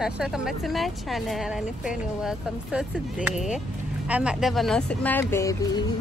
Welcome back to my channel and if you're new, welcome. So today, I'm at Devon House with my baby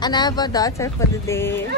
and I have a daughter for the day.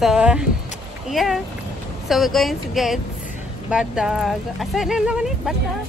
So, yeah. So we're going to get Bad Dog. I said name no it? Bad Dog?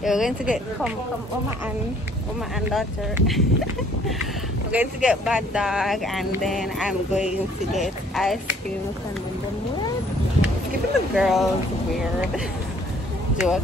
Yeah, we're going to get, come, come, Oma and, Oma and daughter. we're going to get Bad Dog and then I'm going to get ice cream from the what? giving the girls weird joke.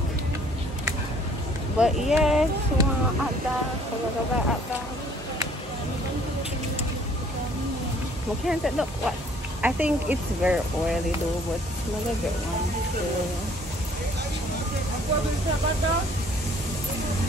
But yes, take what? I think it's very oily though, but I'm gonna one. So.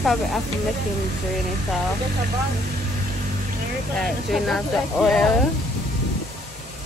Probably after making drain it off. Drain off the oil.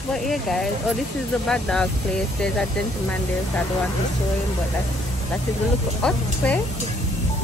But yeah guys, oh this is the bad dog place. There's a gentleman there so I don't want to show him but that's that is look hot place.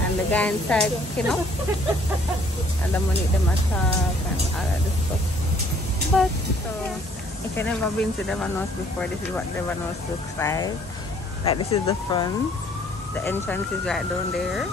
And the guy inside you know and the money them attack and all of the stuff. But so if you've never been to Devon House before, this is what Devon House looks like. Like this is the front. The entrance is right down there.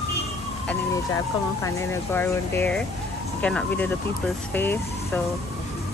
And then you drive come up and then you go around there. You cannot video the people's face so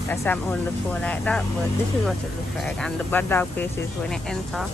that's why I'm on the phone like that. But this is what it looks like. And the bad dog place is when you enter,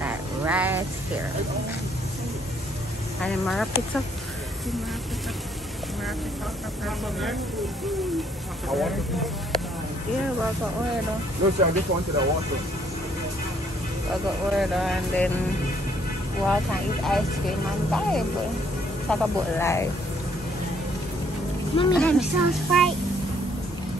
like right here. And then I wrap it up. Yeah, well, I got order. No, sir, I just wanted a water. I got order and then walk and eat ice cream and vibe. Talk about life. Mommy, them sounds fright.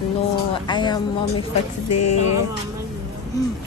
No, I am mommy for today.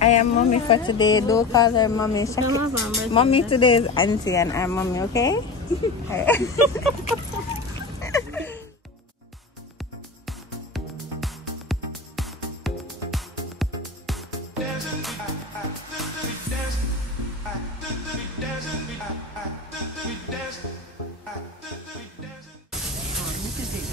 I am mommy for today. Don't call her mommy. Mommy today is auntie and I'm mommy, okay?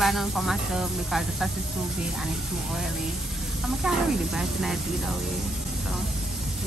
I none for myself because the sauce is too big and it's too oily. I'm kind of really bad tonight either way. So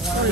Oh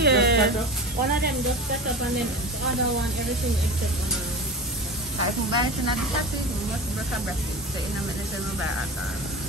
yeah. One oh, of them just set up and then the other one everything except one. so if you buy it in the sauce, you must break a breakfast. So you know me say me buy at all. Uh.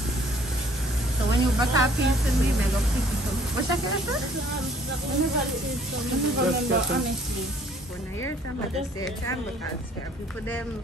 So when you break a piece in me, I go pick it up. What's that um, um, for? Remember, honestly. When I hear I just say time because there are people them.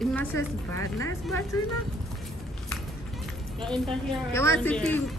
It must be bad, nice bad you know. You enter here. You want to think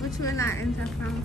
which one I enter from?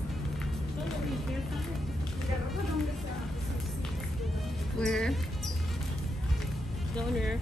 Where? Down here.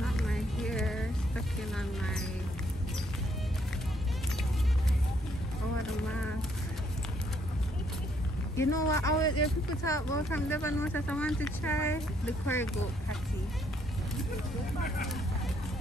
Not my hair, stuck in on my. Oh, the mask. You know what? I always hear people talk about from North that I want to try the curry goat patty.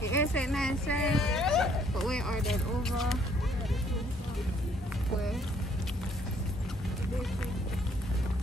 It is a nice, right? But we ordered over. Where?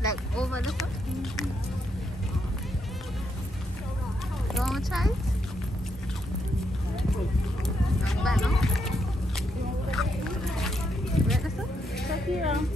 Like over the top? You want to try it? Not bad, no? Where the stuff? Shakira.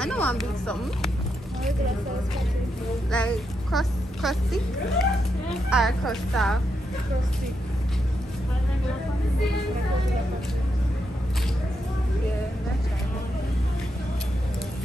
I know I'm big something. Like crust, crusty or crust stuff. Yeah, that's right.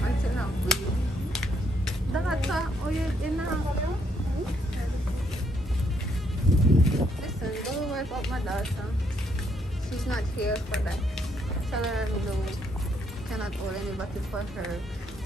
Until now. Dagata, oh you now. Listen, don't worry about my daughter. She's not here for that. Tell her no, cannot hold anybody for her.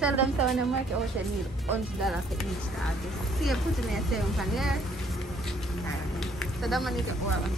Tell them so when they work out, they need hundred dollars for each dog. See, you put in there seven from there. So that money to order.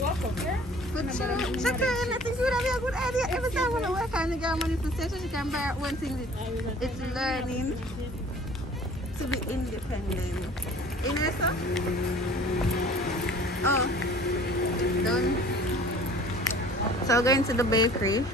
Walk up sure, Shakira, I think would have a good idea. Every time when I work on the girl money for she can buy one thing. It's learning to be independent. You? Oh, done. So going to the bakery.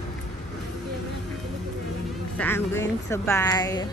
So I'm going to buy,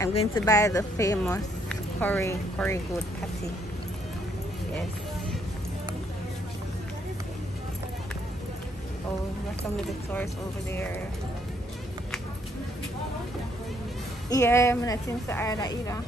I'm going to buy the famous curry, curry good patty. Yes. Oh, there's some of the stores over there. Yeah, I'm gonna to that either.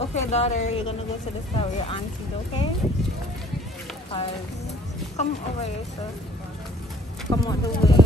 Okay, daughter, you're gonna go to the store with your auntie, okay? Cause come over here, so come on the way.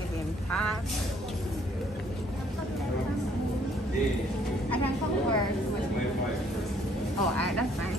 Giving pass. I can come over. Oh, alright, that's fine.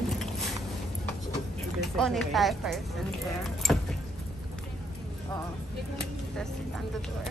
Only five persons there. Oh, just on the door.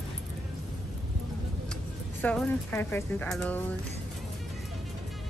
So only five persons allowed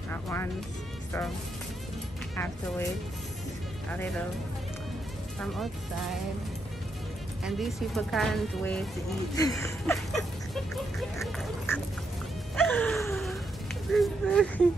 at once. So I have to wait a little from outside. And these people can't wait to eat.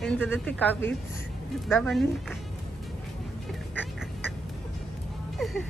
Into the thick of it, Dominic. okay.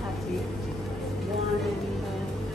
Happy? This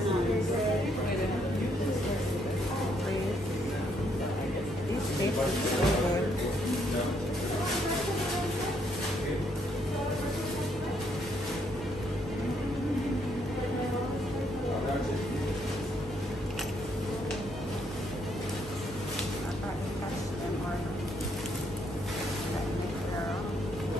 steak is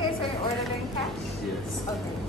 okay so you order in cash? Yes. Okay.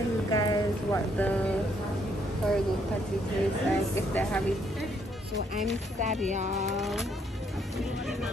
Tell you guys what the Horrible patty tastes like if they have it. So I'm sad, y'all.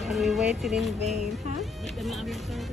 And we waited in vain, huh?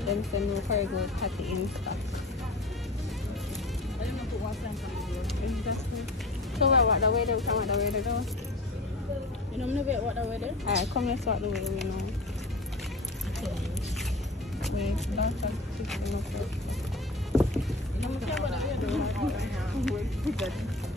Then send no Horrible patty in stock. So what, what the weather, come what the weather though? You know, what the weather. Alright, come let's what the weather we know. Wait, don't talk to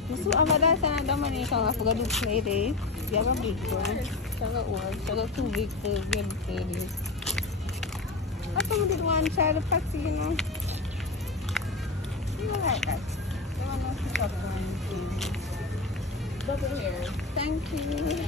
Gusto ang madasa na naman eh kung ako gano'n play day. Yaga big. Yaga two big to play day. Ako mo did one child party, you like that. Double hair. Thank you.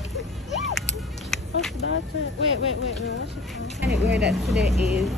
What's that? Wait, wait, wait, wait. What's it called? That today is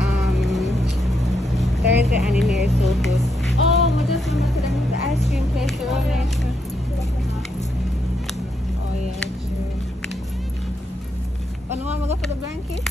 um Thursday and in there so good. Oh, I just remember to them the ice cream place the Rolex. Oh yeah, true. Oh, no, I'm go for the blanket.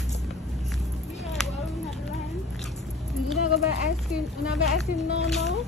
You not go buy ice cream? You not buy ice cream? No, no.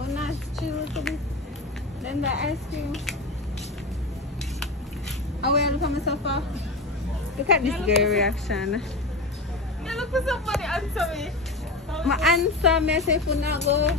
Or not chill to be. Then the ice cream. Oh, wait, look at myself. uh. Look at this girl reaction. Yeah, look for somebody answer me. My answer me I say we not go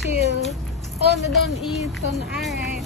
chill. Oh, they don't eat, so alright.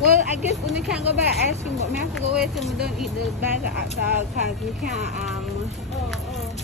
Well, I guess when we can't go buy ice cream, but me have to go wait till we don't eat the bag of dog because we can't, um, Oh, oh.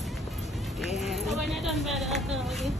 yeah. So when you're done by the other, okay?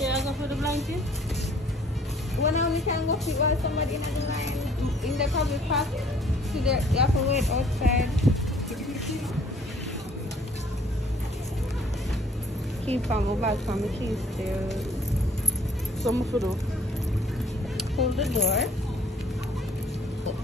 Yeah, I go for the blanket. When now we can go fit while somebody in the line, in the public park, so they you have to wait outside. Keep from go back from the keys still. Some food. Hold the door.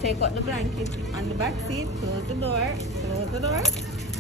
Take out the blanket on the back seat. Close the door. Close the door.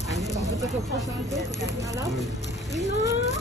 And come put the cup on the No.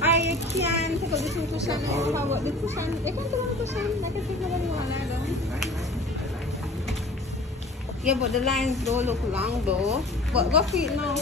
I can't take out the two cushion. The cushion? They can take out the cushion. I can take the one I don't. Yeah, but the lines don't look long though. But go feet now.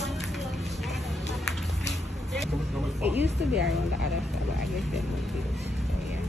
It used to be around the other side, but I guess they moved it. So yeah.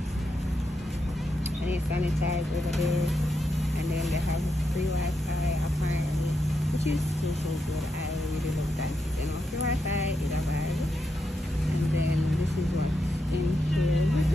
And it's sanitized over there. And then they have free Wi-Fi apparently, which is so so good. I really love that. You know, free Wi-Fi is a vibe. And then this is what's in here. Like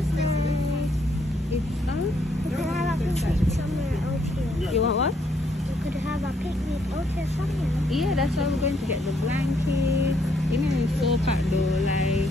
it's uh, You could have a picnic somewhere out here. you want what? You could Yeah, that's why we're going to get the blanket. You know, it's so packed though. Like,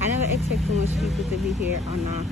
I never expect so much people to be here on a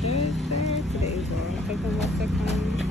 Thursday. Today is what? September 2nd.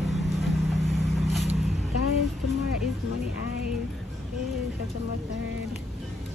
Guys, tomorrow is Money Eyes. It's September 3rd.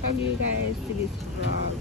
How do you guys see this vlog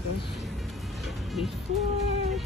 before?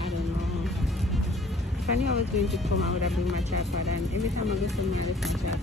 I don't know. If I knew I was going to come, I would have bring my tripod and every time I go somewhere, I lift my tripod.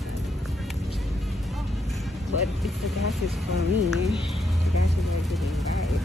But if the gas is for me, the gas is like getting right.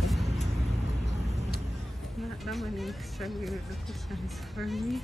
Not that money struggling with the cushions for me.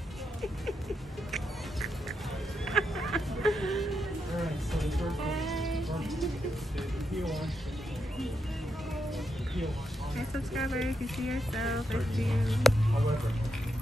Hey subscriber, you can see yourself, it's you.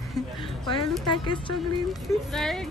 Why you look like you're struggling? Like,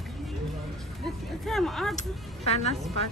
the time out. Find a spot.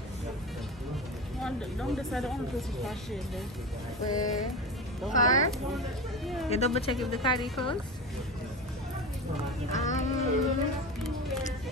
Don't decide the place to cash it there. Where? Car? You double check if the car is closed? Um,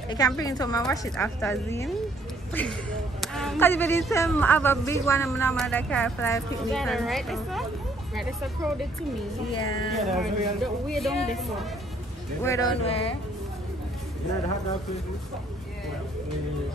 you can bring it home and wash it after Zine. Because if it is um, have a big one, I'm not going to car for like picnic it right this stuff. one? Right, this is crowded to me. Yeah. The way down this one. Hot dog place?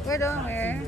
Where down where?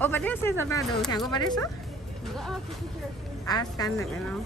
Over there says a bad We can go over there, sir? Ask and let me know.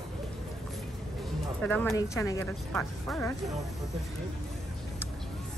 So money trying to get a spot for us.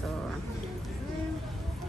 So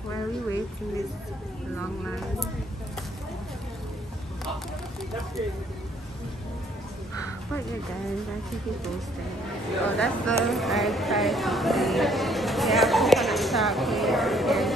while we wait in this long line. Yeah guys, I keep it posted. Oh that's the right side They have coconut chocolate, there's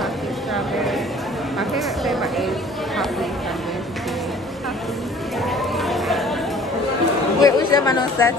coffee strawberry. My favorite flavor is coffee strawberry. Wait, which Lebanon that?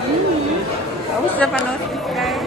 Mm-hmm. Which Lebanon this guy?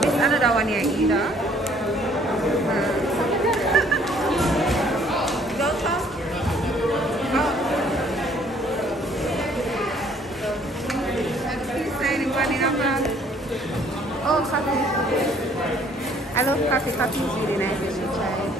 This another one here either. Hmm. Go Tom? Oh. He's saying one in a bag. Oh, coffee. I love coffee. Coffee is really nice. You should try it.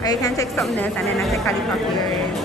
Or you can take something else and then I take cauliflower earrings.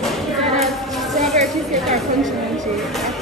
Strawberry or crunchy.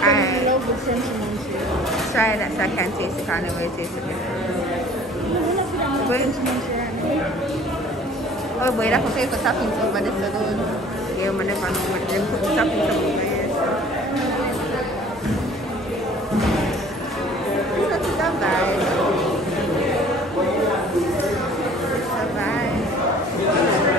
I love the crunchy munchie. Try that so I can taste it. I never taste it. Oh boy, that's okay for this alone. Yeah, man, never know what them the toppings over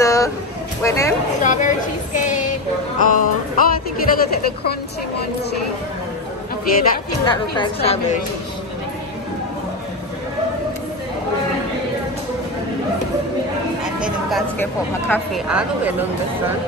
the what name? Strawberry cheesecake. Oh, oh, I think you're gonna take the crunchy munchy. Yeah, that that looks like strawberry. And then gonna skip up my coffee all the way down this one.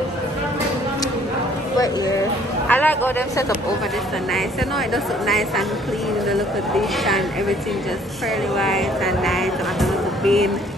But yeah, I like all them set up over this so nice. You know, it does look nice and clean. The look of this and everything just fairly white and nice. And the little bin.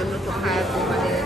Have them little cars over there.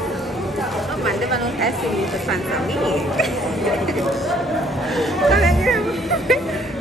Oh man, they don't to leave the fans on free,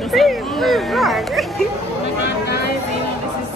free vlog? Oh my god, you know, this is.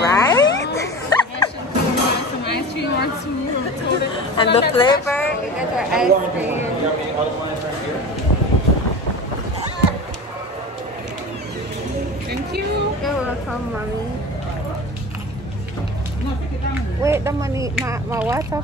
Right? And the flavor, you guys are ice cream. Thank you. You're welcome, mommy. Wait, the money, my, my water.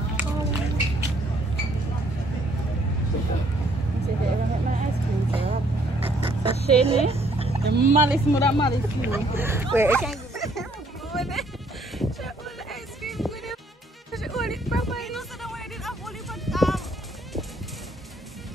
Sashainey. The malice, mother malice, you know. Wait, I can't She hold the ice cream with it. She hold it properly. You know, so the way I did have only but um,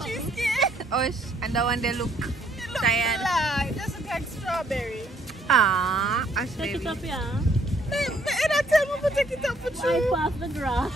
cheesecake. Oh, sh- and the one they look tired. Like, just look like strawberry. Ah, Ash Take baby. it up, yeah. Me, and I tell me to take it up for I you. pass the grass.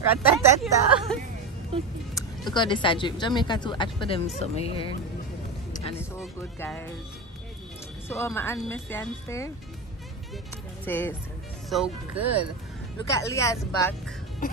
Ratatata. Look how this a drip. Jamaica too hot for them summer here. And it's all good guys. So all my aunt Missy and say tastes so good. Look at Leah's back.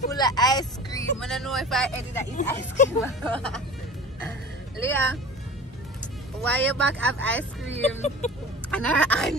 Full of ice cream. I don't know if I edit that eat ice cream. Leah, why your back have ice cream? and her aunt,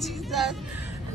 Jesus.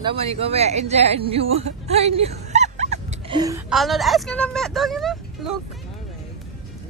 No money go over here enjoy her new, her new. I know the ice cream I met, don't you know? Look.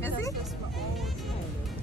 You see?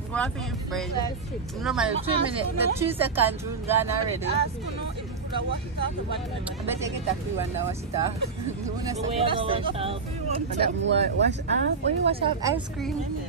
One for your friend. Normally, two minutes, the two seconds rule gone already. I Ask you know if you could have washed it off. bet you get a free one that wash it off. You wanna The way I wash off. But that more wash off? Why you wash off ice cream?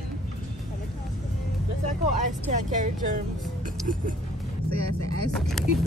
Just like how ice can carry germs. So yeah, say ice cream.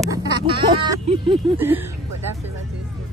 but that feel like tasty.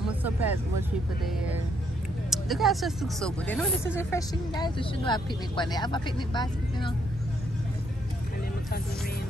I'm surprised much people there. The grass just looks so good. You know this is refreshing, guys. We should do a picnic one day. Have a picnic basket, you know. And then because of rain,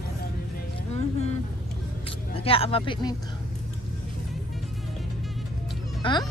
don't. Mm-hmm. We can't have a picnic. Huh?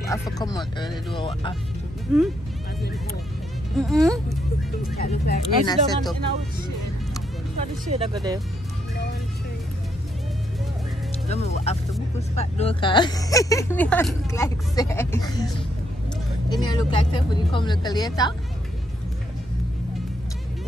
I have to come out early though. I have to. In, oh. Mm-mm. That look like Rain a Sit down set and- up. in our shade. Look at the shade I got there. Let me have to book a spot though, cause me I look like say. Then me I look like say when you come look later.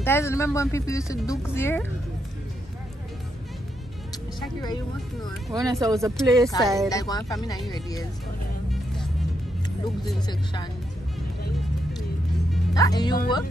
Guys, remember when people used to Dukes here? Shakira, you must know. When I said it was a play Cause side. Like one family in your days. Dukes in section. And you work?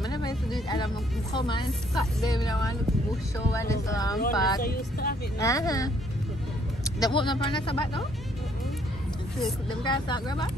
Whenever I used to do it, I'm gonna come and sat there and I want to go show and this around park. I used to have it now. Uh-huh. They open up on that back now? So them guys start grab back?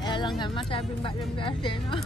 How long time much I bring back them guys there now?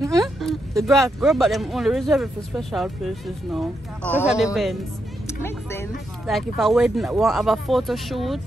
Mm-hmm. The grass grow, but them only reserve it for special places now. Special Oh. events. Makes sense. Like if a wedding want have a photo shoot.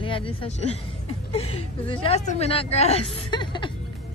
Leah, this is this is just a minute grass.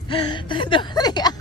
Don't Leah.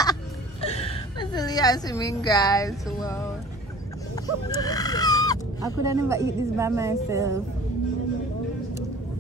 This is Leah swimming grass. Wow. I could have never eat this by myself.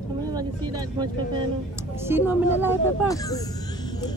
How many like you see that much pepper now? She know me not like pepper.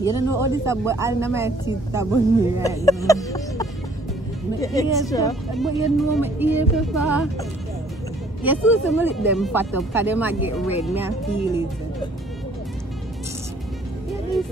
You don't know all this about all of my teeth about me right now. my ear extra. pepper, but you know my ear pepper. You see some lip them fat up because they might get red. Me I feel it. Yeah, this.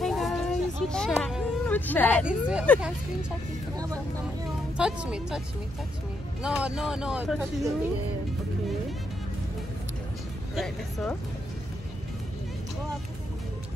Hey guys, we chatting. Hmm, we chatting. We can screen chat this. Touch me, touch me, touch me. No, no, no. Touch the- you? yeah. Okay. Right, this up.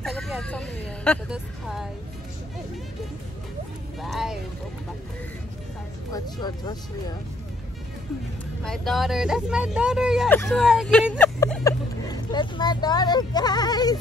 Take up your thumbnail for this time. Watch, watch My daughter. That's my daughter. Yeah, again. That's my daughter, guys.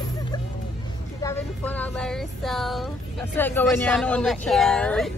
She's having fun all by herself. That's like when on the an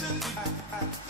Over only here.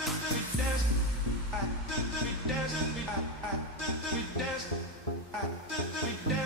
child. Guys,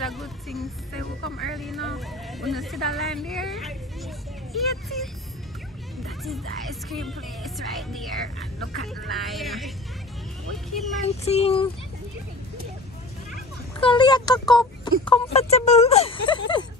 it's a good thing. Say we come early now. When you see that line there, eat it. That is the ice cream place right there. And look at the line. Wicked man thing. Comfortable.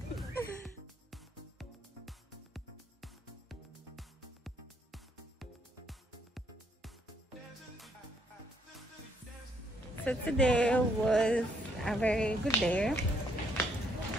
So today was a very good day.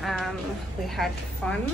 Um, we had fun.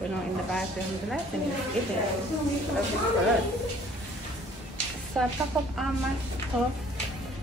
We're not in the bathroom. The bathroom is good. So I packed up all my stuff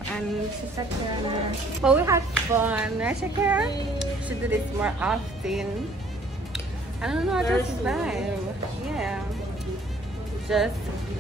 and she sat there and there. But we had fun, right Shakira? Should do this more often. I don't know, I just vibe. Yeah just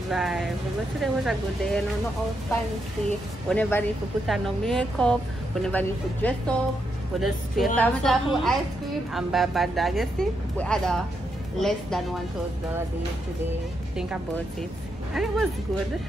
vibe. But today was a good day, and not all fancy. Whenever need to put on no makeup, whenever need to dress up, we just straight have for ice cream and buy bad dog. You see, we had a less than one thousand dollar day today. Think about it, and it was good.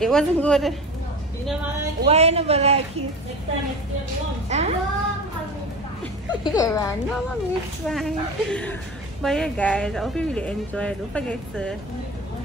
It wasn't good. You never like it? Why you never like it? Next time it's still warm. Huh? You're right. No, mommy, it's fine. But yeah, guys, I hope you really enjoyed. Don't forget to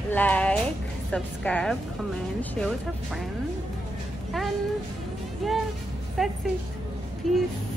like, subscribe, comment, share with a friend. And yeah, that's it. Peace.